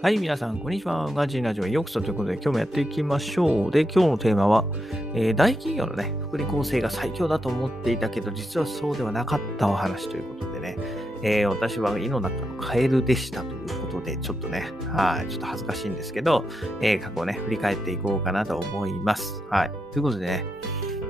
はい、皆さん、こんにちは。ガジンラジオへようこそということで、今日もやっていきましょう。で、今日のテーマは、えー、大企業のね、福利厚生が最強だと思っていたけど、実はそうではなかったお話ということでね、えー、私は胃の中のカエルでしたということで、ちょっとね、はい、ちょっと恥ずかしいんですけど、えー、過去をね、振り返っていこうかなと思います。はい。ということでね、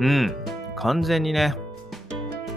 うん、完全にね、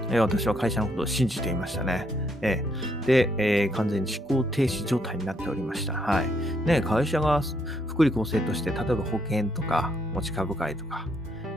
え私は会社のことを信じていましたね。えー、で、えー、完全に思考停止状態になっておりました。はい。ね、会社が福利厚生として、例えば保険とか、持ち株会とか、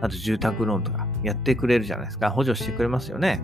あと住宅ローンとかやってくれるじゃないですか。補助してくれますよね。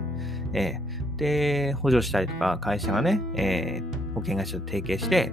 えー、で、補助したりとか、会社がね、えー、保険会社と提携して、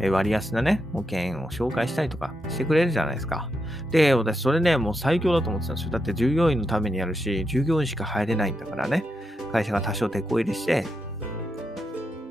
割安なね、保険を紹介したりとかしてくれるじゃないですか。で、私、それね、もう最強だと思ってたんですよ。だって従業員のためにやるし、従業員しか入れないんだからね、会社が多少手こ入れして、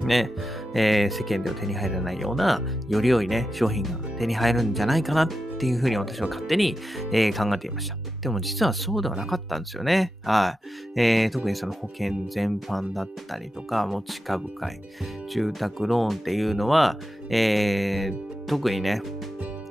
ね、えー、世間では手に入らないような、より良いね、商品が手に入るんじゃないかなっていうふうに私は勝手に、えー、考えていました。でも実はそうではなかったんですよね。はい。えー、特にその保険全般だったりとか、持ち株会、住宅ローンっていうのは、えー、特にね、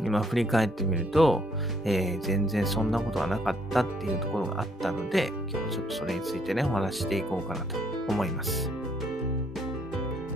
今振り返ってみると、えー、全然そんなことはなかったっていうところがあったので、今日はちょっとそれについてね、お話していこうかなと思います。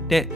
で、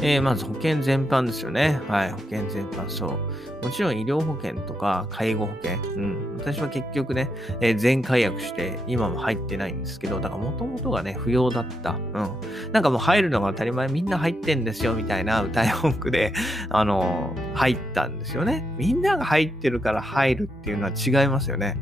えー、まず保険全般ですよね。はい、保険全般、そう。もちろん医療保険とか介護保険。うん。私は結局ね、えー、全解約して、今も入ってないんですけど、だからもともとがね、不要だった。うん。なんかもう入るのが当たり前、みんな入ってんですよ、みたいな歌い文句で、あのー、入ったんですよね。みんなが入ってるから入るっていうのは違いますよね。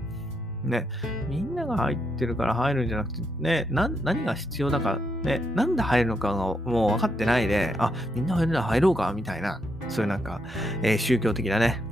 ね、みんなが入ってるから入るんじゃなくて、ね、何が必要だか、ね、なんで入るのかがもう分かってないで、あ、みんな入るなら入ろうか、みたいな、そういうなんか、えー、宗教的なね、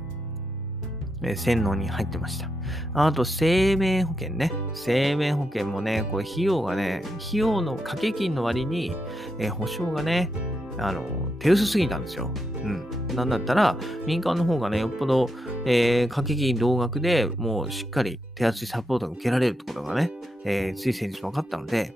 えー、洗脳に入ってました。あと、生命保険ね。生命保険もね、これ費用がね、費用の掛け金の割に、えー、保証がね、あの、手薄すぎたんですよ。うん。なんだったら、民間の方がね、よっぽど、えー、掛け金同額でもうしっかり手厚いサポートが受けられるってことがね、えー、つい先日分かったので、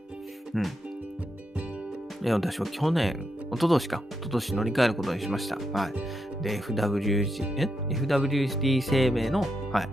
うん。私は去年、一昨年か、一昨年乗り換えることにしました。はい。で、FWG、え ?FWD 生命の、はい。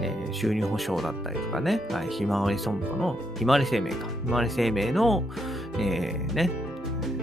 えー、収入保障だったりとかね、はい、ひまわり損保の、ひまわり生命か、ひまわり生命の、えー、ね、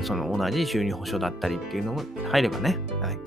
その同じ収入保障だったりっていうのも入ればね、はい。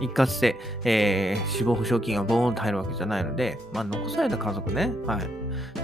一括で、えー、死亡保障金がボーンと入るわけじゃないので、まあ、残された家族ね、はい。例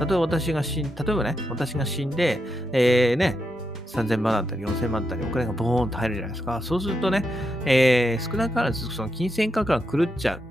えば私が死ん、例えばね、私が死んで、えー、ね、3000万だったり4000万だったりお金がボーンと入るじゃないですか。そうするとね、えー、少なからずその金銭価格が狂っちゃう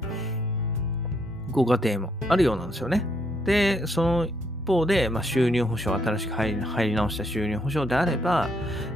ご家庭もあるようなんですよね。で、その方で、まあ、収入保証、新しく入り直した収入保証であれば、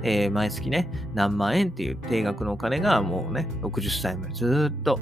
えー、毎月ね、何万円っていう定額のお金がもうね、60歳までずっと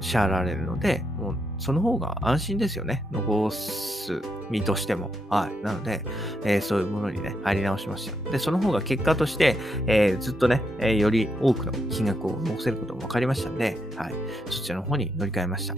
支払われるので、もうその方が安心ですよね。残す身としても。はい。なので、えー、そういうものにね、入り直しました。で、その方が結果として、えー、ずっとね、えー、より多くの金額を残せることも分かりましたんで、はい。そちらの方に乗り換えました。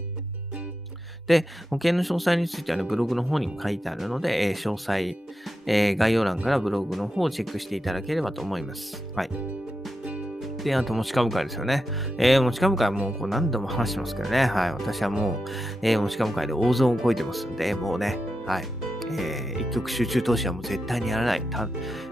で、保険の詳細についてはね、ブログの方にも書いてあるので、えー、詳細、えー、概要欄からブログの方をチェックしていただければと思います。はい。で、あと持ち株会ですよね。えー、持ち株会もうこう何度も話してますけどね。はい。私はもう、えー、持ち株会で大損を超えてますんで、もうね、はい。えー、一極集中投資はもう絶対にやらない。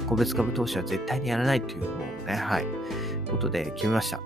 個別株投資は絶対にやらないっていう、もうね、はい。ことで決めました。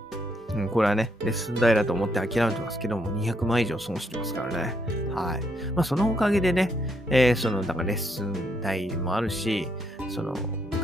うん、これはね、レッスン代だと思って諦めてますけども、200万以上損してますからね。はい。まあ、そのおかげでね、えー、その、だからレッスン代もあるし、その、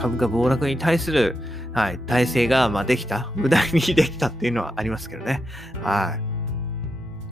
株価暴落に対する、はい、体制が、まあ、できた、無駄にできたっていうのはありますけどね。は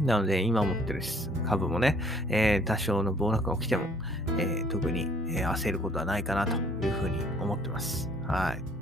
い。なので、今持ってる株もね、えー、多少の暴落が起きても、えー、特に、え焦ることはないかなというふうに思ってます。はい。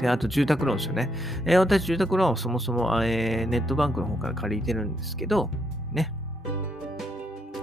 で、あと住宅ローンですよね。えー、私、住宅ローンをそもそも、えー、ネットバンクの方から借りてるんですけど、ね。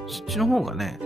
そっちの方がね、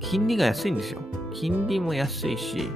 金利が安いんですよ。金利も安いし、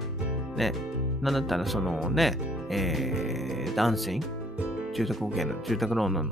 ね。なんだったら、そのね、えー、男性住宅保険の、住宅ローンの、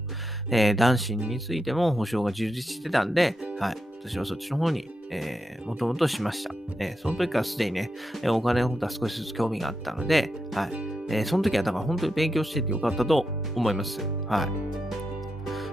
えー、男子についても保証が充実してたんで、はい。私はそっちの方に、えー、もともとしました。えー、その時からすでにね、お金のことは少しずつ興味があったので、はい。えー、その時はだから本当に勉強しててよかったと思います。はい。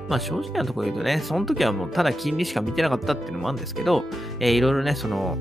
まあ正直なところ言うとね、その時はもうただ金利しか見てなかったっていうのもあるんですけど、えー、いろいろね、その、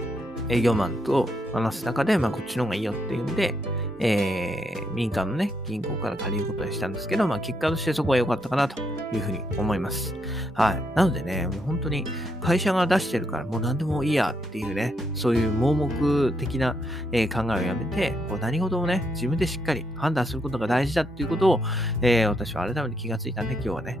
営業マンと話す中で、まあこっちの方がいいよっていうんで、えー、民間のね、銀行から借りることにしたんですけど、まあ結果としてそこは良かったかなというふうに思います。はい。なのでね、もう本当に会社が出してるからもう何でもいいやっていうね、そういう盲目的な、えー、考えをやめて、こう何事もね、自分でしっかり判断することが大事だっていうことを、えー、私は改めて気がついたんで、今日はね、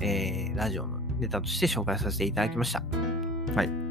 えー、ラジオのネタとして紹介させていただきました。はい。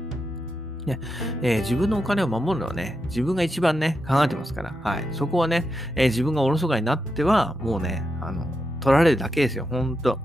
ねえー、自分のお金を守るのはね、自分が一番ね、考えてますから、はい。そこはね、えー、自分がおろそかになっては、もうね、あの、取られるだけですよ、ほんと。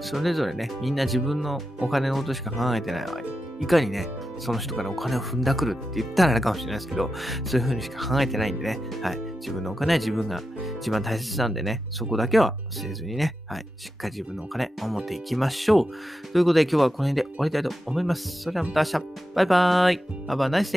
それぞれね、みんな自分のお金のことしか考えてないわいかにね、その人からお金を踏んだくるって言ったらあれかもしれないですけど、そういうふうにしか考えてないんでね、はい。自分のお金は自分が一番大切なんでね、そこだけは忘れずにね、はい。しっかり自分のお金守っていきましょう。ということで今日はこの辺で終わりたいと思います。それではまた明日。バイバーイ。Have a nice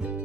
day!